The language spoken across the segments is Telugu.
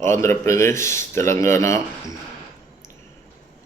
ఆంధ్రప్రదేశ్ తెలంగాణ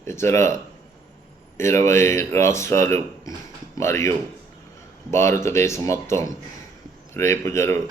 ఇతర ఇరవై రాష్ట్రాలు మరియు భారతదేశం మొత్తం రేపు జరు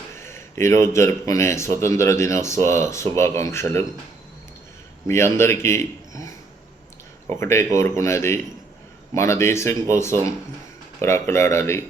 ఈరోజు జరుపుకునే స్వతంత్ర దినోత్సవ శుభాకాంక్షలు. మీ అందరికీ ఒకటే కోరుకునేది మన దేశం కోసం ప్రాకులాడాలి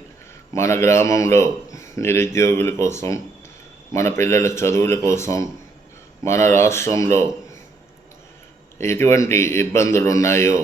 మన గ్రామంలో నిరుద్యోగుల కోసం మన పిల్లల చదువుల కోసం మన రాష్ట్రంలో ఎటువంటి ఇబ్బందులు ఉన్నాయో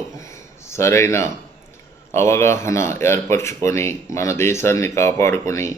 సరైన అవగాహన ఏర్పరచుకొని మన దేశాన్ని కాపాడుకొని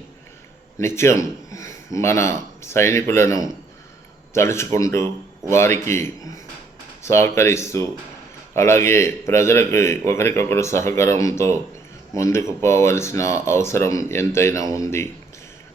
నిత్యం మన సైనికులను తలుచుకుంటూ వారికి సహకరిస్తూ అలాగే ప్రజలకు ఒకరికొకరు సహకారంతో ముందుకు పోవలసిన అవసరం ఎంతైనా ఉంది.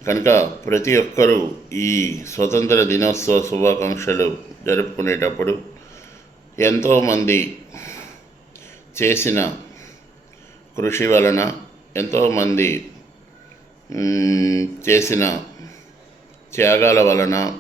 కనుక ప్రతి ఒక్కరూ ఈ స్వతంత్ర దినోత్సవ శుభాకాంక్షలు జరుపుకునేటప్పుడు ఎంతోమంది చేసిన కృషి వలన ఎంతోమంది చేసిన త్యాగాల వలన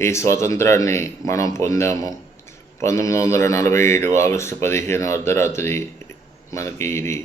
ఈ స్వాతంత్రాన్ని మనం పొందాము. పంతొమ్మిది వందల నలభై ఏడు ఆగస్టు పదిహేను అర్ధరాత్రి మనకి ఇది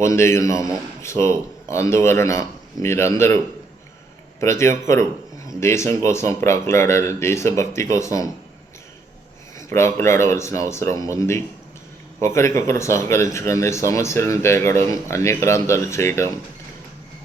పొంది ఉన్నాము సో అందువలన మీరందరూ ప్రతి ఒక్కరూ దేశం కోసం ప్రాకులాడాలి దేశభక్తి కోసం ప్రాకులాడవలసిన అవసరం ఉంది. ఒకరికొకరు సహకరించడం సమస్యలను తేగడం అన్యక్రాంతాలు చేయడం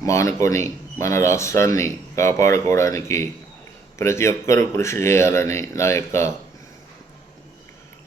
మానుకొని మన రాష్ట్రాన్ని కాపాడుకోవడానికి ప్రతి ఒక్కరూ కృషి చేయాలని నా యొక్క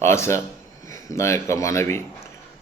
ఆశ నా యొక్క మనవి.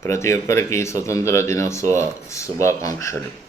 ప్రతి ఒక్కరికి స్వతంత్ర దినోత్సవ శుభాకాంక్షలు.